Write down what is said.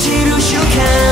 落ちる瞬間